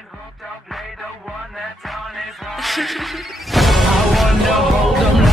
I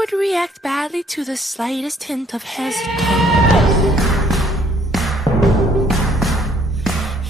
would react badly to the slightest hint of hesitance.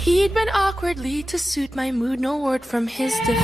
He'd been awkwardly to suit my mood, no word from his defense.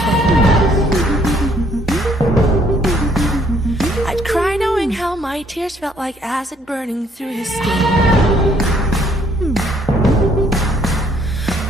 I'd cry knowing how my tears felt like acid burning through his skin.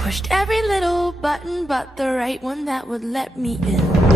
Pushed every little button but the right one that would let me in.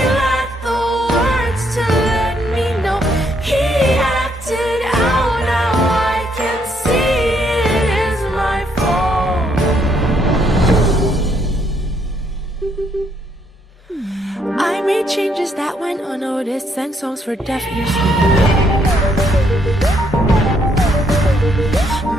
I made changes that went unnoticed, sang songs for deaf ears.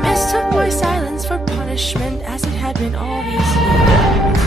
Mistook my silence for punishment as it had been all these years.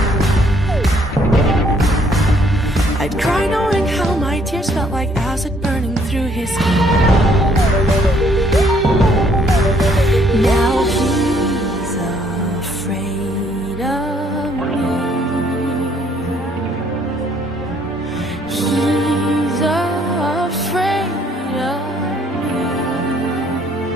I'd cry knowing how my tears felt like acid burning through his skin.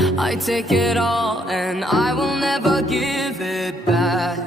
I take it all and I will never give it back.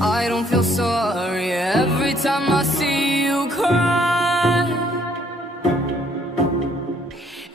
I don't feel sorry every time I see you cry.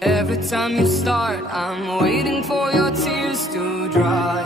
Every time you start, I'm waiting for your tears to dry.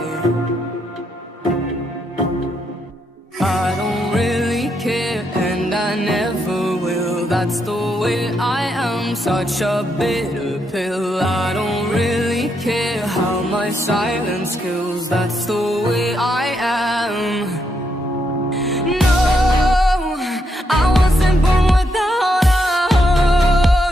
I don't really care, and I never. That's the way I am, such a bitter pill. I don't really care how my silence kills. That's the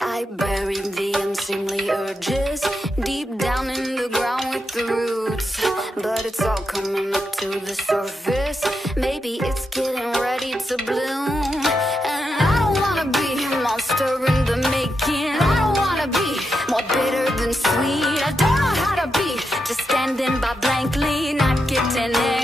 I buried the unseemly urges deep down in the ground with the roots. But it's all coming up to the surface. Maybe it's getting ready to bloom. And I don't wanna be a monster in the making. I don't wanna be more bitter than sweet. I don't know how to be just standing by blankly, not getting angry.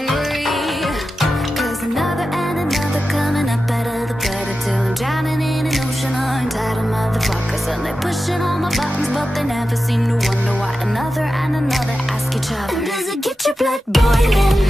Your blood boiling?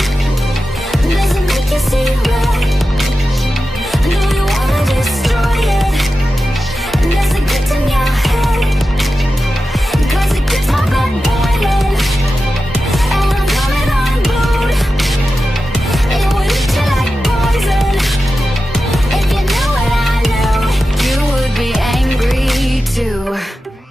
Does it make you see red?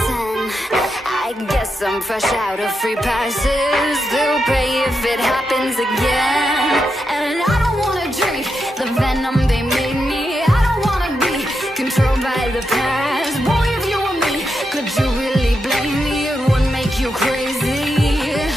I guess I'm fresh out of free passes. They'll pay if it happens again. And I don't wanna drink the venom they made me. I don't wanna be controlled by the past. Boy, if you were me, could you really blame me? It would make you crazy.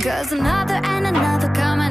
Cause another and another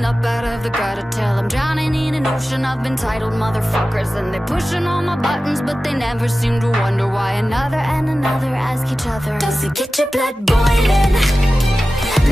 up out of the gutter till I'm drowning in an ocean of entitled motherfuckers. And they're pushing all my buttons, but they never seem to wonder why another and another ask each other Does it get your blood boiling?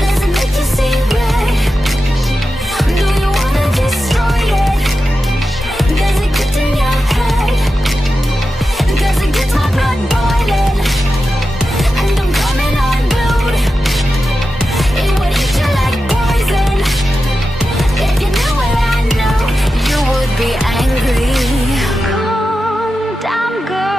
Does it make you see red?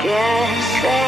Guess